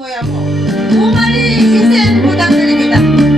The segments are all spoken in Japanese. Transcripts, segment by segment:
富山大丸気仙小田テレビだ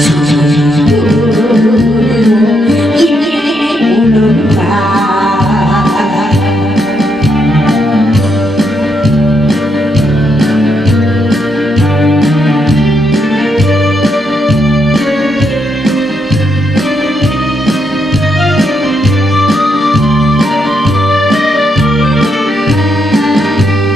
Jesús.